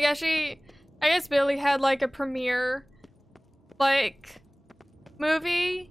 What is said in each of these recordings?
I guess she, I guess Billy had like a premiere, like, movie,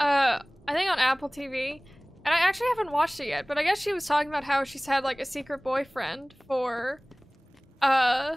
uh, I think on Apple TV. And I actually haven't watched it yet, but I guess she was talking about how she's had like a secret boyfriend for, uh,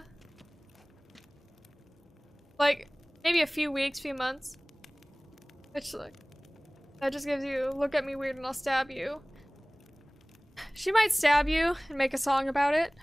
like maybe a few weeks, few months. Which like, that just gives you, look at me weird and I'll stab you. She might stab you and make a song about it.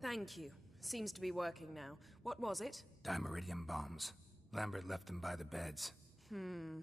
Thank you. Seems to be working now. What was it? Dimeridium bombs. Lambert left them by the beds. Hmm.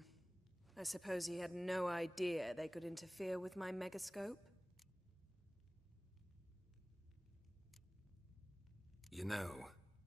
I suppose he had no idea they could interfere with my megascope? You know,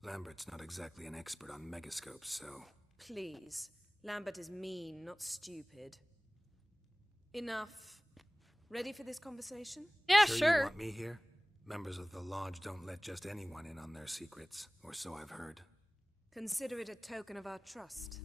Lambert's not exactly an expert on megascopes, so... Please. Lambert is mean, not stupid. Enough. Ready for this conversation? Yeah, sure. sure. You want me here? Members of the Lodge don't let just anyone in on their secrets, or so I've heard. Consider it a token of our trust.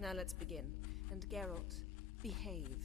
Now let's begin. And Geralt, behave,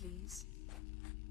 please.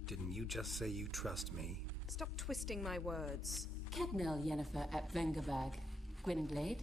Didn't you just say you trust me? Stop twisting my words. Kednel Yennefer at Vengerberg. Gwynbleidd?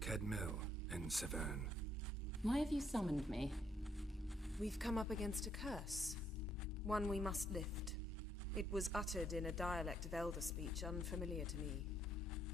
Kedmil and Severn. Why have you summoned me? We've come up against a curse. One we must lift. It was uttered in a dialect of Elder speech unfamiliar to me.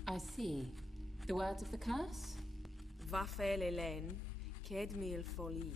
I see. The words of the curse? Vafel Elen, Kedmil Foli,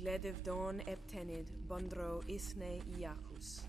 Gledev Don Eptenid, Bondro Isne Iakus.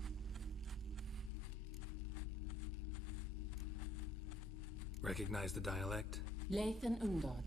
Recognize the dialect? Lathan Undod.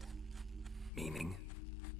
Meaning?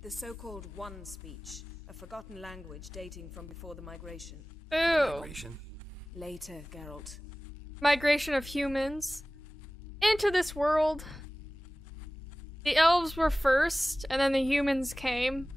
The so-called One speech, a forgotten language dating from before the migration. Ooh. Migration? Later, Geralt. Migration of humans into this world. The elves were first, and then the humans came.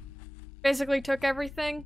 Basically took everything.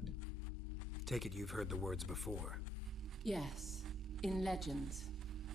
Take it you've heard the words before. Yes, in legends.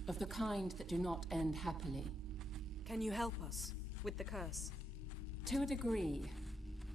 Of the kind that do not end happily. Can you help us with the curse? To a degree.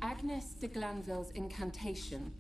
Agnes de Glanville's incantation,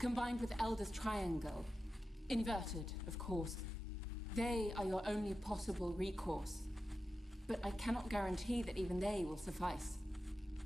combined with Elder's triangle, inverted, of course. They are your only possible recourse. But I cannot guarantee that even they will suffice.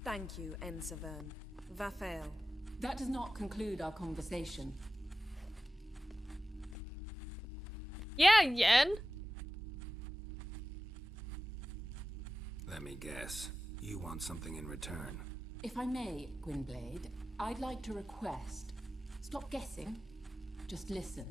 Thank you, En Severn. Vafael. That does not conclude our conversation. Yeah, Yen. Let me guess. You want something in return. If I may, Gwynbleidd, I'd like to request. Stop guessing. Just listen.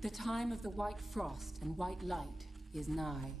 The time of the white frost and white light is nigh.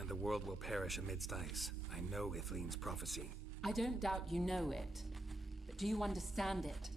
And the world will perish amidst ice. I know Ithlinne's prophecy. I don't doubt you know it. But do you understand it?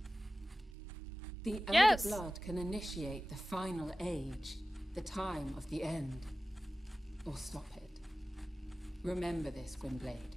The Elder Yes. Blood can initiate the final age, the time of the end. Or stop it. Remember this, Gwynbleidd.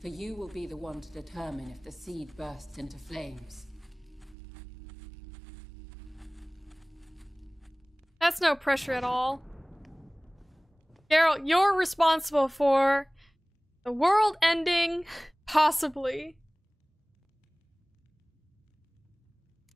For you will be the one to determine if the seed bursts into flames. That's no pressure at all. Geralt, you're responsible for the world ending, possibly.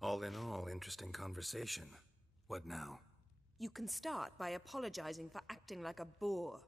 All in all, interesting conversation. What now? You can start by apologizing for acting like a boor,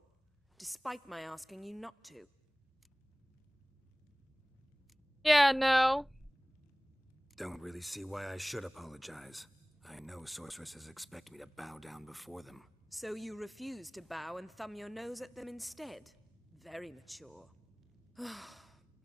despite my asking you not to. Yeah, no. Don't really see why I should apologize. I know sorceresses expect me to bow down before them. So you refuse to bow and thumb your nose at them instead? Very mature.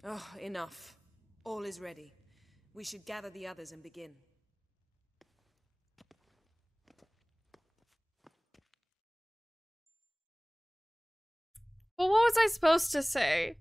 oh, enough. All is ready. We should gather the others and begin. Well, what was I supposed to say?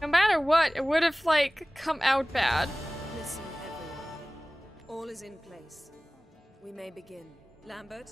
No matter what, it would have, like, come out bad. Listen, everyone. All is in place. We may begin. Lambert,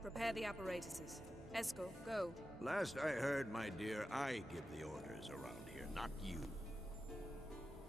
prepare the apparatuses. Esco, go. Last I heard, my dear, I give the orders around here, not you.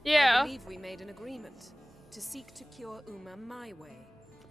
Yeah. I believe we made an agreement to seek to cure Uma my way.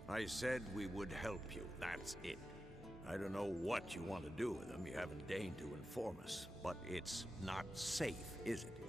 I said we would help you, that's it. I don't know what you want to do with them, you haven't deigned to inform us. But it's not safe, is it?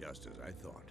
Just as I thought.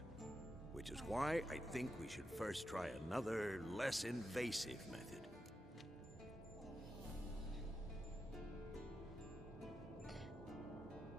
Which Which is why I think we should first try another, less invasive method.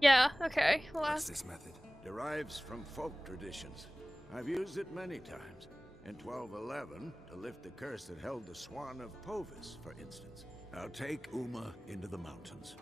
Yeah, okay. Well, What's ask. this method? Derives from folk traditions. I've used it many times. In 1211, to lift the curse that held the Swan of Povis, for instance. I'll take Uma into the mountains.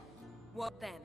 What then?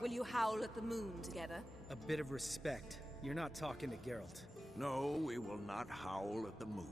Will you howl at the moon together? A bit of respect. You're not talking to Geralt. No, we will not howl at the moon.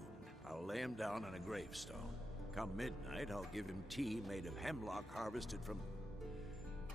I'll lay him down on a gravestone. Come midnight, I'll give him tea made of hemlock harvested from...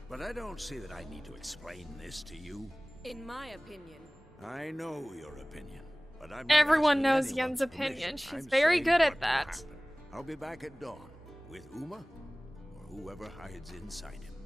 But I don't see that I need to explain this to you. In my opinion, I know your opinion, but I'm Everyone knows Yen's opinion. She's I'm very good at that. happen. I'll be back at dawn with Uma or whoever hides inside him.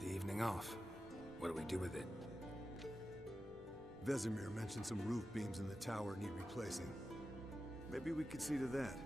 The evening off. What do we do with it? Vesemir mentioned some roof beams in the tower need replacing. Maybe we could see to that.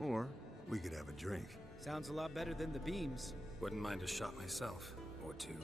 Or we could have a drink. Sounds a lot better than the beams. Wouldn't mind a shot myself. Or two.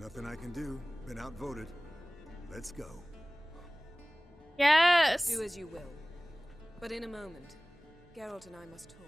Nothing I can do. Been outvoted. Let's go. Yes. do as you will. But in a moment, Geralt and I must talk.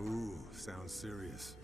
Ooh, sounds serious.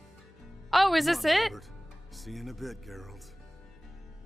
Oh, is Come this on, it? Albert. See you in a bit, Geralt.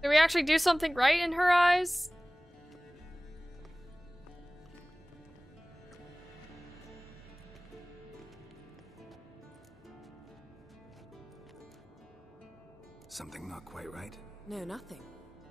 Did we actually do something right in her eyes? Something not quite right? No, nothing.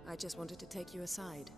I just wanted to take you aside,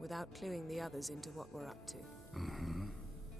without cluing the others into what we're up to. Mm-hmm.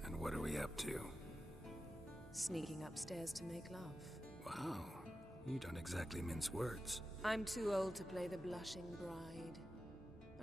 And what are we up to? Sneaking upstairs to make love. Wow. You don't exactly mince words. I'm too old to play the blushing bride.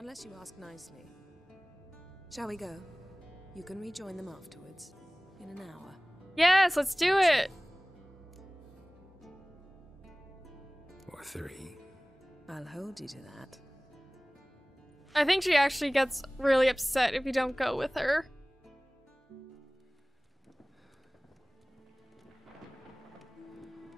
Unless you ask nicely. Shall we go? You can rejoin them afterwards. In an hour. Yes, let's do it. Or three. I'll hold you to that. I think she actually gets really upset if you don't go with her.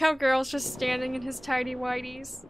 Like how girl's just standing in his tidy whities.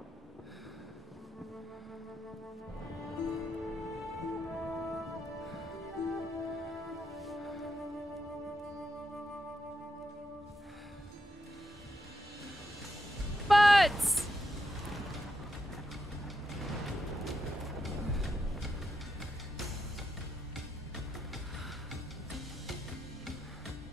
Butts!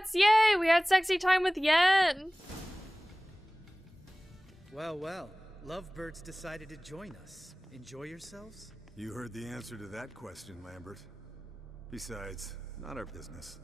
Butts! Yay! We had sexy time with Yen! Well, well. Lovebirds decided to join us. Enjoy yourselves? You heard the answer to that question, Lambert. Besides, not our business.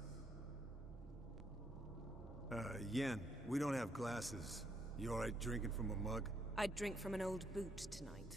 Uh, Yen, we don't have glasses. You alright drinking from a mug? I'd drink from an old boot tonight.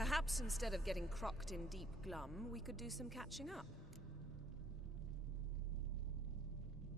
Perhaps instead of getting crocked in deep glum, we could do some catching up.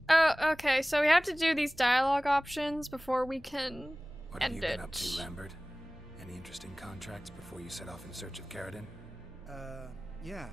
Oh, okay, so we have to do these dialogue options before we can What have end you been it. up to, Lambert? Any interesting contracts before you set off in search of Caradon? Uh, yeah.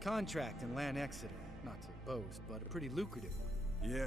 Contract in Lan Exeter. Not to boast, but a pretty lucrative one. Yeah.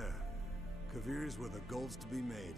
Kovir's where the gold's to be made.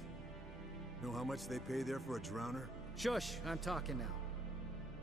Know how much they pay there for a drowner? Shush, I'm talking now.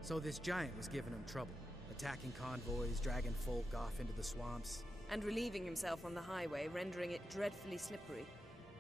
So this giant was giving him trouble, attacking convoys, dragging folk off into the swamps. And relieving himself on the highway, rendering it dreadfully slippery.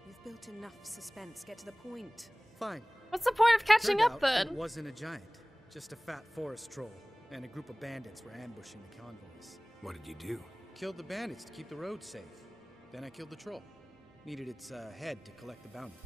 You've built enough suspense. Get to the point. Fine. What's the point of catching Turned up out then? It wasn't a giant, just a fat forest troll, and a group of bandits were ambushing the convoys. What did you do? Killed the bandits to keep the road safe. Then I killed the troll. Needed its uh, head to collect the bounty.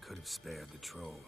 Could have spared the troll.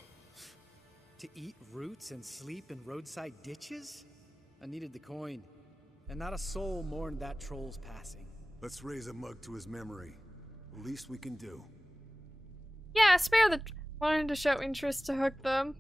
To eat roots and sleep in roadside ditches? I needed the coin. And not a soul mourned that troll's passing. Let's raise a mug to his memory. The Least we can do. Yeah, spare the. Wanted to show interest to hook them.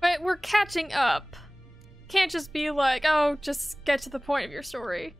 But we're catching up. Can't just be like, oh, just get to the point of your story.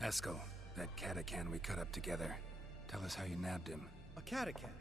Eskel, that katakan we cut up together. Tell us how you nabbed him. A katakan.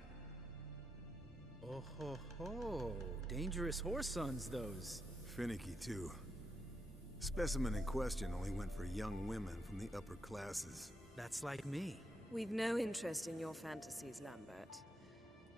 Oh ho ho. Dangerous horse sons, those. Finicky, too. Specimen in question only went for young women from the upper classes. That's like me. We've no interest in your fantasies, Lambert.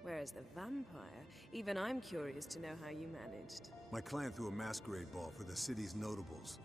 Whereas the vampire, even I'm curious to know how you managed. My clan threw a masquerade ball for the city's notables.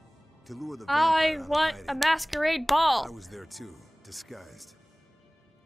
To lure the I vampire out of want a masquerade ball! I was there too, disguised.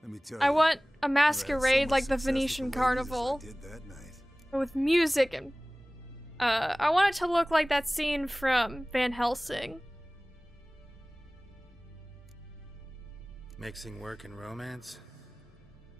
Let me tell I you. want a never so masquerade like the Venetian ladies Carnival did that night. with music and. Uh, I want it to look like that scene from Van Helsing. Mixing work and romance?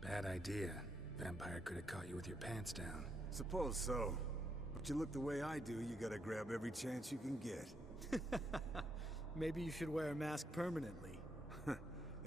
Bad idea. Vampire could have caught you with your pants down. Suppose so. But you look the way I do, you gotta grab every chance you can get. Maybe you should wear a mask permanently.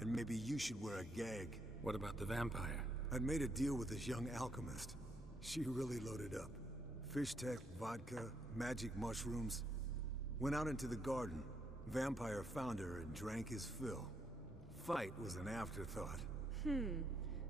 And maybe you should wear a gag. What about the vampire? I'd made a deal with this young alchemist. She really loaded up. Fisstech, vodka, magic mushrooms. Went out into the garden. Vampire found her and drank his fill. Fight was an afterthought. Hmm.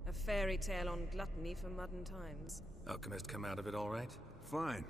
A fairy tale on gluttony for modern times. Alchemist come out of it all right? Fine.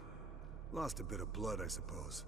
Lost a bit of blood, I suppose.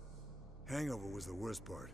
Hangover was the worst part.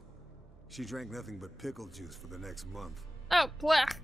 She drank nothing but pickle juice for the next month. Oh, blech.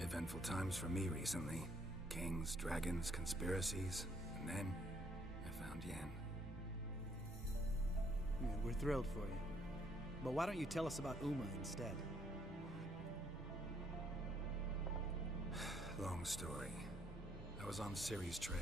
Eventful times for me recently. Kings, dragons, conspiracies. And then, I found Yen. Yeah, we're thrilled for you. But why don't you tell us about Uma instead? Long story. I was on Ciri's trail.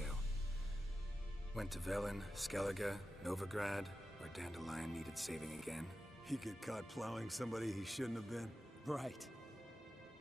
Went to Velen, Skellige, Novigrad, where Dandelion needed saving again. He get caught plowing somebody he shouldn't have been. Right.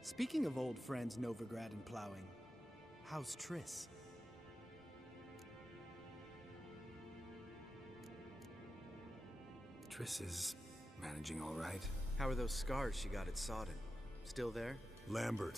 Speaking of old friends Novigrad and plowing, how's Triss? Triss is managing all right. How are those scars she got at Sodden? Still there? Lambert.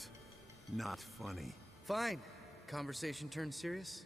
Not funny. Fine. Conversation turned serious?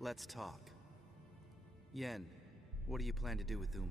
Let's talk. Yen, what do you plan to do with Uma?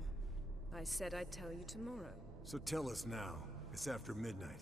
I said I'd tell you tomorrow. So tell us now. It's after midnight.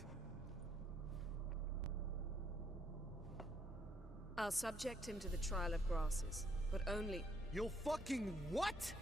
I'll subject him to the trial of grasses, but only. You'll fucking what?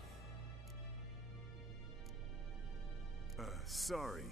Uh, sorry.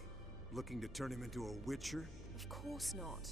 Looking to turn him into a witcher? Of course not.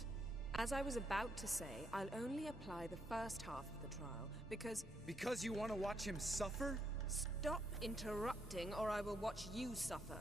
As I was about to say, I'll only apply the first half of the trial because. Because you want to watch him suffer? Stop interrupting, or I will watch you suffer.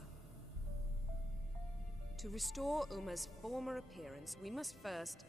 To restore Uma's former appearance, we must first.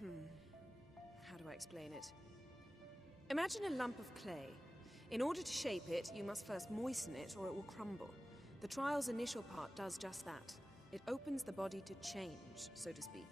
Hmm. I explain it? Imagine a lump of clay. In order to shape it, you must first moisten it, or it will crumble. The trial's initial part does just that. It opens the body to change, so to speak.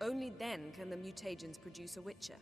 Only then can the mutagens produce a Witcher.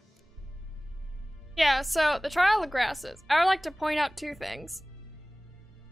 Yeah, so the trial of grasses. I would like to point out two things.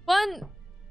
One,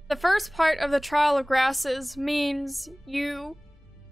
the first part of the trial of grasses means you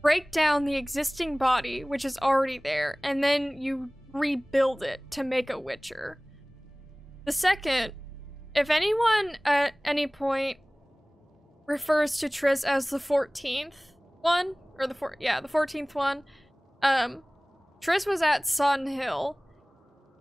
break down the existing body, which is already there, and then you rebuild it to make a Witcher. The second, if anyone at any point refers to Triss as the 14th one, or the four, yeah, the 14th one, um, Triss was at Sun Hill,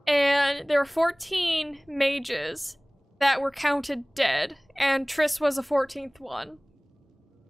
and there were 14 mages that were counted dead, and Triss was the 14th one.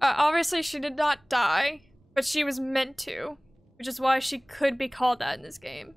Uh, obviously, she did not die, but she was meant to, which is why she could be called that in this game.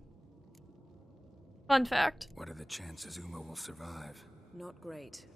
Fun fact. What are the chances Uma will survive? Not great,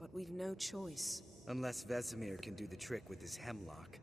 but we've no choice. Unless Vesemir can do the trick with his hemlock.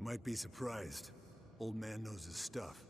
Might be surprised. Old man knows his stuff.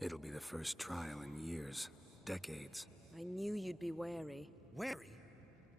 It'll be the first trial in years, decades. I knew you'd be wary. Wary?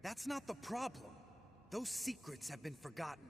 That's not the problem. Those secrets have been forgotten.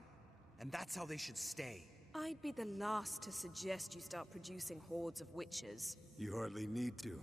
And that's how they should stay. I'd be the last to suggest you start producing hordes of witches. You hardly need to.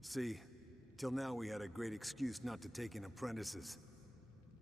See, till now we had a great excuse not to take in apprentices.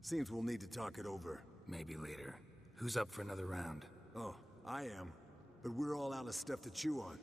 Seems we'll need to talk it over. Maybe later. Who's up for another round? Oh, I am. But we're all out of stuff to chew on.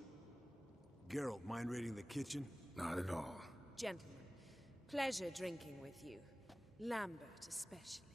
Geralt, mind raiding the kitchen? Not at all. Gentlemen, pleasure drinking with you. Lambert especially.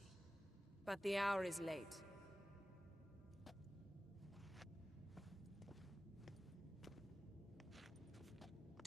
But the hour is late.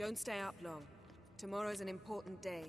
Don't stay up long. Tomorrow's an important day.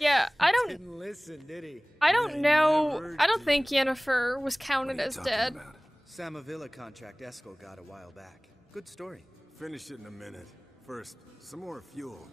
Yeah, I don't Didn't listen, did he? I don't They know. I don't did. think Yennefer was What counted are you as dead. about? samovila contract Eskel got a while back. Good story. Finish it in a minute. First, some more fuel.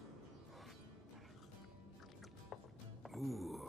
Ooh,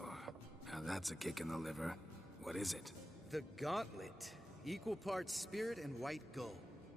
now that's a kick in the liver. What is it? The Gauntlet. Equal parts spirit and White Gull.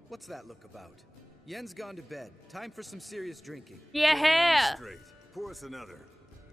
What's that look about? Yen's gone to bed. Time for some serious drinking. Yeah. Straight. Pour us another.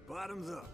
Bottoms up.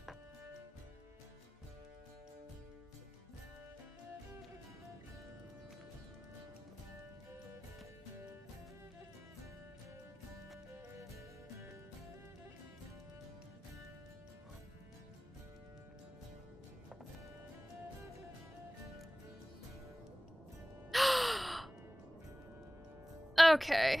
Okay.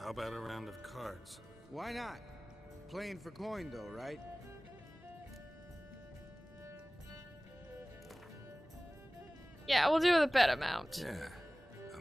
How about a round of cards? Why not? Playing for coin, though, right? Yeah, we'll do the bet amount. Yeah,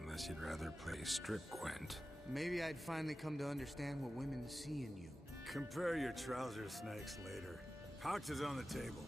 unless you'd rather play strip Gwent. Maybe I'd finally come to understand what women see in you. Compare your trouser snakes later. Pouch is on the table.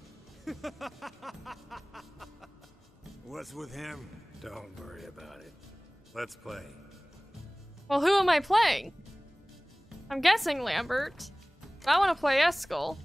What's with him? Don't worry about it. Let's play. Well, who am I playing? I'm guessing Lambert. I want to play Eskel.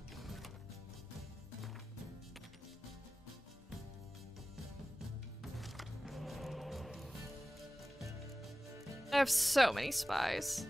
I have so many spies.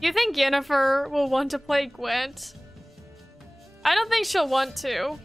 You think Yennefer will want to play Gwent? I don't think she'll want to.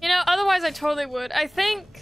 You know, otherwise I totally would. I think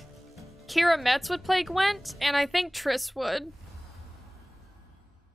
Keira Metz would play Gwent, and I think Triss would.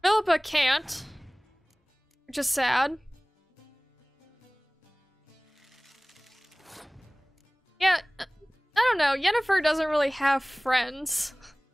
Philippa can't. Which is sad. Yeah, I don't know. Yennefer doesn't really have friends.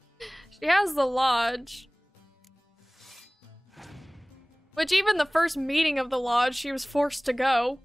she has the Lodge. Which even the first meeting of the Lodge, she was forced to go.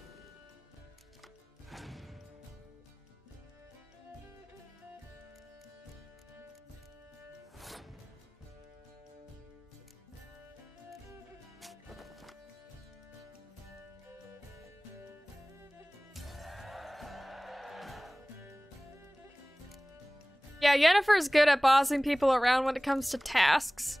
Yeah, Yennefer's good at bossing people around when it comes to tasks.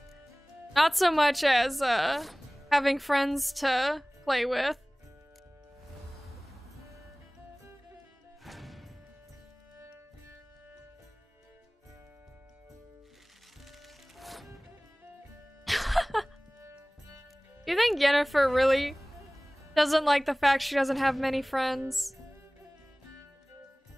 Not so much as uh, having friends to play with. you think Yennefer really doesn't like the fact she doesn't have many friends?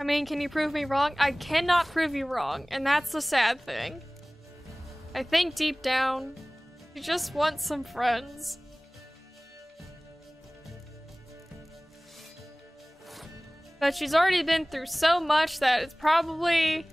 I mean, can you prove me wrong? I cannot prove you wrong, and that's the sad thing. I think deep down, you just want some friends. But she's already been through so much that it's probably...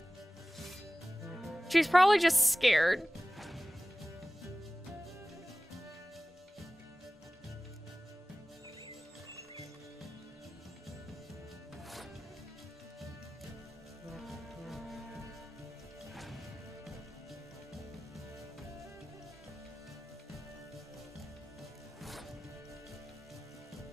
She's probably just scared.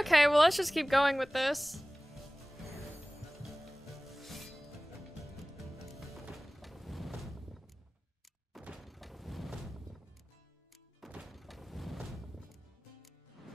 Okay, well let's just keep going with this.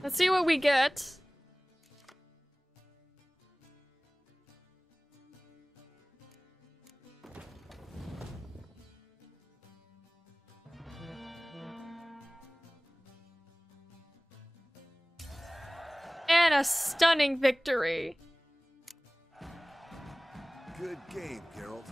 Let's see what we get. A stunning victory. Good game, Geralt.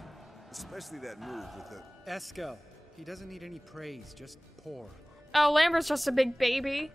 Especially that move with the... Eskel. He doesn't need any praise, just pour. Oh, Lambert's just a big baby.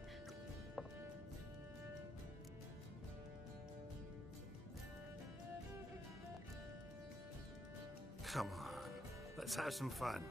Come on. Let's have some fun.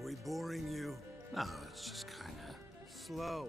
Are we boring you? No, it's just kinda... Slow.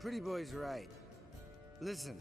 Pretty boy's right. Listen,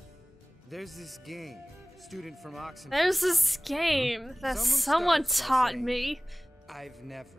there's this game. Student from Oxenford. There's this game that Someone someone taught saying- me. I've never.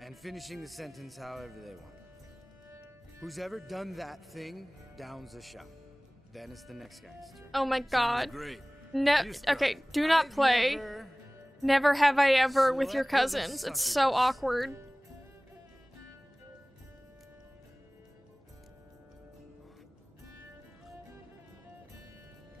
And finishing the sentence however they want. Who's ever done that thing downs a shot. Then it's the next guy's turn. Oh my god. Great. No, okay, do not I've play. never- Never have I ever with your Slept with a cousins. It's so awkward.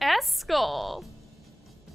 Eskel.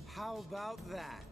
How about that?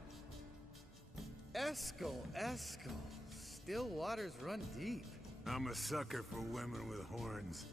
Eskel, Eskel. Still waters run deep. I'm a sucker for women with horns.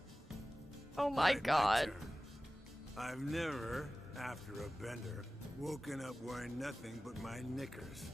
Oh my Right, god. turn. I've never, after a bender, woken up wearing nothing but my knickers.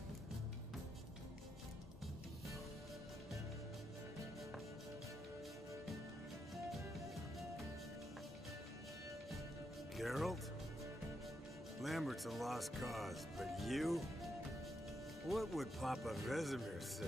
A lost cause, but you? What would Papa Vesemir say?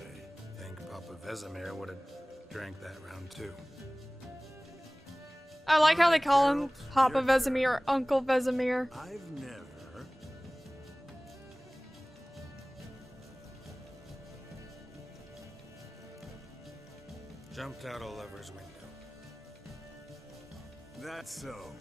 Think Papa Vesemir would have drank that round too. I like how they call him Papa your Vesemir or Uncle Vesemir. I've never. Jumped out a lover's window. That's so.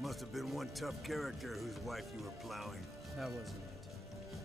Must have been one tough character whose wife you were plowing. That wasn't it.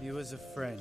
He was a friend.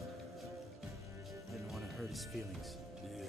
Didn't want to hurt his feelings. Yeah,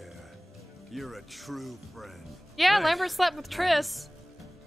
you're a true friend. Yeah, Right. Lambert slept with Triss.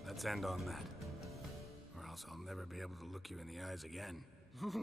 Let's end on that. Or else I'll never be able to look you in the eyes again.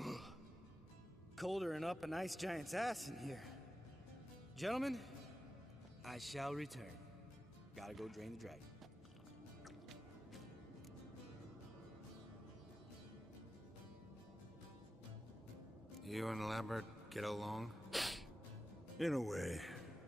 Colder and up an ice giant's ass in here. Gentlemen, I shall return. Gotta go drain the dragon. You and Lambert get along? In a way,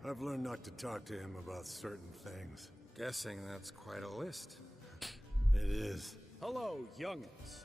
I've learned not to talk to him about certain things. Guessing that's quite a list. It is. Hello, youngins.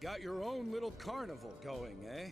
Got your own little carnival going, eh?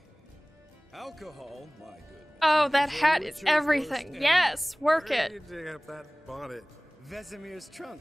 Alcohol, my good. Oh, that Is a hat is everything. Yes, work Where it. did you dig up that bonnet? Vesemir's trunk.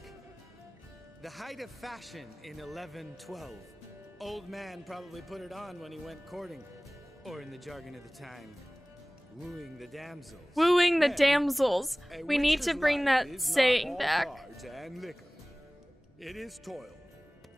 The height of fashion in 1112. Old man probably put it on when he went courting. Or in the jargon of the time, wooing the damsels. Wooing the Then, damsels. We need to bring life that is not saying all back. cards and liquor. It is toil.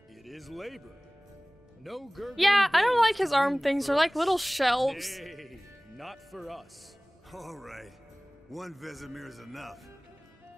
It is labor. No gurgling Yeah, I don't like his arm things. They're like little shelves. Nay, not for us. All right. One Vesemir's enough.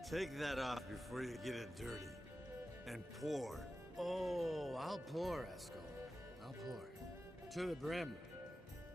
Take that off before you get it dirty. And pour. Oh, I'll pour, Eskel. I'll pour. To the brim.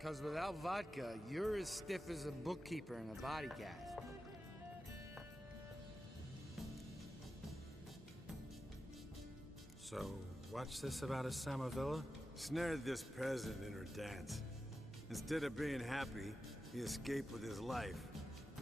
Cause without vodka, you're as stiff as a bookkeeper in a body cast. So, watch this about a samovila? Snared this peasant in her dance. Instead of being happy, he escaped with his life.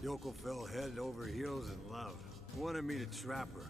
Yoko fell head over heels in love. Wanted me to trap her.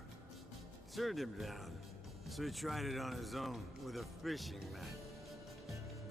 Turned him down. So he tried it on his own with a fishing net.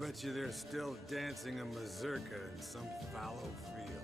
Bet you they're still dancing a mazurka in some fallow field.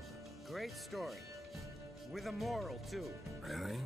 Great story. With a moral, too. Really?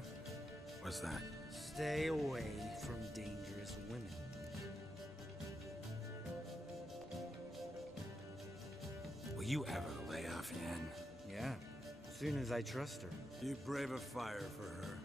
What's that? Stay away from dangerous women. Will you ever lay off Yen? Yeah, As soon as I trust her. You brave a fire for her.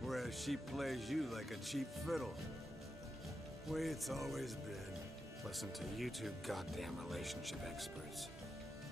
Whereas she plays you like a cheap fiddle. Way it's always been. Listen to you two goddamn relationship experts.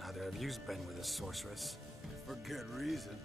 Neither of you's been with a sorceress. For good reason.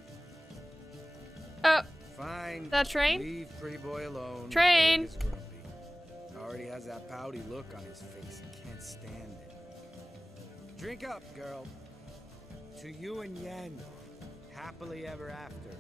Oh, Fine. That train? Leave pretty boy alone. Train. he. Already has that pouty look on his face and can't stand it. Drink up, girl. To you and Yen. Happily ever after.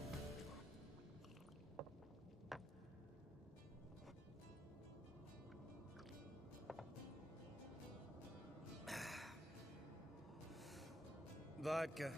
Vodka.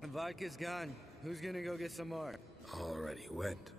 The Vodka's gone. Who's gonna go get some more? Already went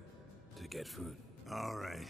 to get food. All right,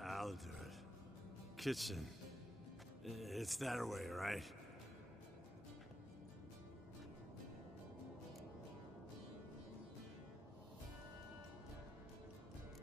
I'll do it. Kitchen. It's that way, right?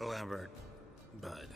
Oh, Lambert, Bud,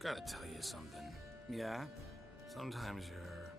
gotta tell you something. Yeah? Sometimes you're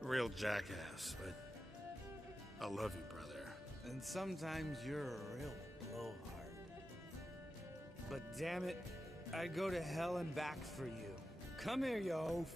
a real jackass, but I love you, brother. And sometimes you're a real blowhard. But damn it, I'd go to hell and back for you. Come here, you oaf.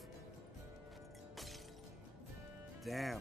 Damn.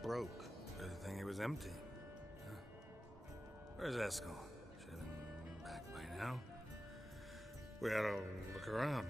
Broke. Good thing it was empty. Huh. Where's Eskel? Should have been back by now. We ought to look around.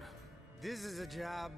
This is a job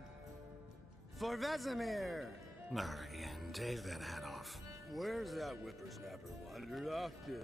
for Vesemir. Not again. Take that hat off. Where's that whippersnapper wandered off to?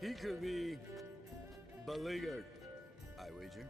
He could be beleaguered, I wager.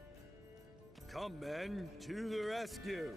Come, men, to the rescue.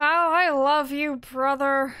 Oh, I love you, brother.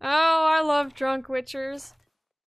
Oh, I love drunk witchers.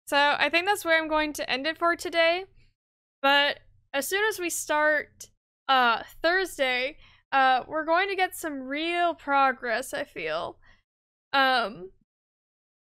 So I think that's where I'm going to end it for today. But as soon as we start uh Thursday, uh we're going to get some real progress, I feel. Um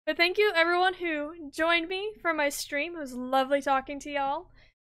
but thank you everyone who joined me for my stream. It was lovely talking to y'all.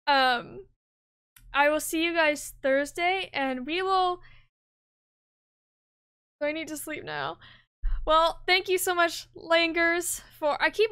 Um I will see you guys Thursday and we will do I need to sleep now? Well, thank you so much, Langers, for I keep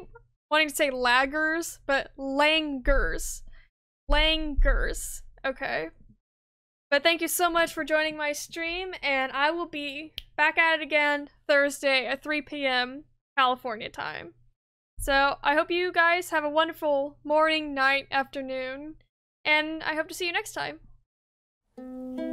wanting to say laggers, but Langers. Langers. Okay. But thank you so much for joining my stream, and I will be back at it again Thursday at 3 p.m. California time. So I hope you guys have a wonderful morning, night, afternoon, and I hope to see you next time.